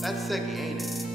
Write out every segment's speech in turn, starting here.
That's Segi, ain't it?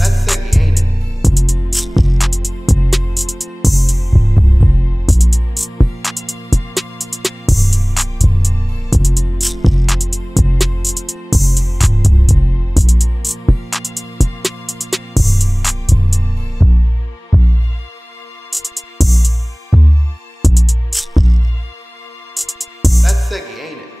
Segi, ain't it?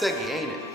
That's ain't it?